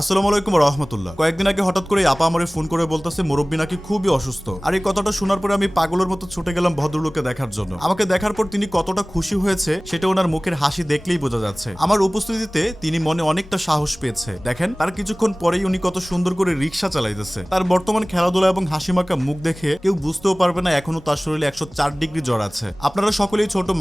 আসসালামু আলাইকুম রহমতুল্লাহ। কয়েকদিন আগে হঠাৎ করে আপা আমারে ফোন করে বলতেছে, মুরব্বী নাকি খুবই অসুস্থ। আর এই কথাটা শোনার পরে আমি পাগলের মতো ছুটে গেলাম ভদ্রলোককে দেখার জন্য। আমাকে দেখার পর তিনি কতটা খুশি হয়েছে, সেটা ওনার মুখের হাসি দেখলেই বোঝা যাচ্ছে। আমার উপস্থিতিতে তিনি মনে অনেকটা সাহস পেয়েছে। দেখেন, তার কিছুক্ষণ পরেই উনি কত সুন্দর করে রিক্সা চালাইতেছে। তার বর্তমান খেলাধুলা এবং হাসিমাখা মুখ দেখে কেউ বুঝতেও পারবে না এখনও তার শরীরে একশো চার ডিগ্রি জ্বর আছে। আপনারা সকলেই ছোট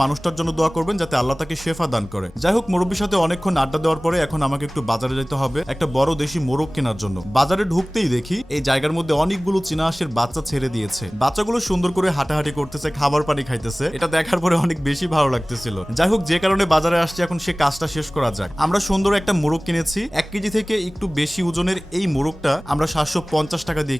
মানুষটার জন্য দোয়া করবেন যাতে আল্লাহ তাকে শেফা দান করে। যাই হোক, মুরব্বীর সাথে অনেকক্ষণ আড্ডা দেওয়ার পরে এখন আমাকে একটু বাজারে যেতে হবে। একটা বড় দেশি মোরগ কেনার জন্য। বাজারে ঢুকতেই দেখি এই জায়গার মধ্যে অনেকগুলো চীনা হাঁসের বাচ্চা ছেড়ে দিয়েছে। বাচ্চাগুলো সুন্দর করে হাঁটাহাঁটি করতেছে, খাবার পানি খাইতেছে। এটা দেখার পরে অনেক বেশি ভালো লাগতেছিল। যাই হোক, যে কারণে বাজারে আসছে, এখন সে কাজটা শেষ করা যাক। আমরা সুন্দর একটা মোরগ কিনেছি। এক কেজি থেকে একটু বেশি ওজনের এই মোরগটা আমরা সাতশো পঞ্চাশ টাকা দিয়ে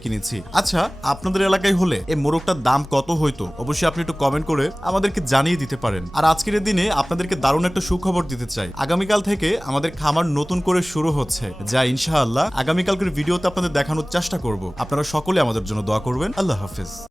কিনেছি। আচ্ছা আপনাদের এলাকায় হলে এই মোরগটার দাম কত হইতো? অবশ্যই আপনি একটু কমেন্ট করে আমাদেরকে জানিয়ে দিতে পারেন। আর আজকের দিনে আপনাদেরকে দারুণ একটা সুখবর দিতে চাই। আগামীকাল থেকে আমাদের খামার নতুন করে শুরু হচ্ছে। যা ইনশাআল্লাহ আগামীকালকের ভিডিওতে আপনাদের দেখানোর চেষ্টা করব। আপনারা সকলে আমাদের জন্য দোয়া করবেন। আল্লাহ হাফিজ।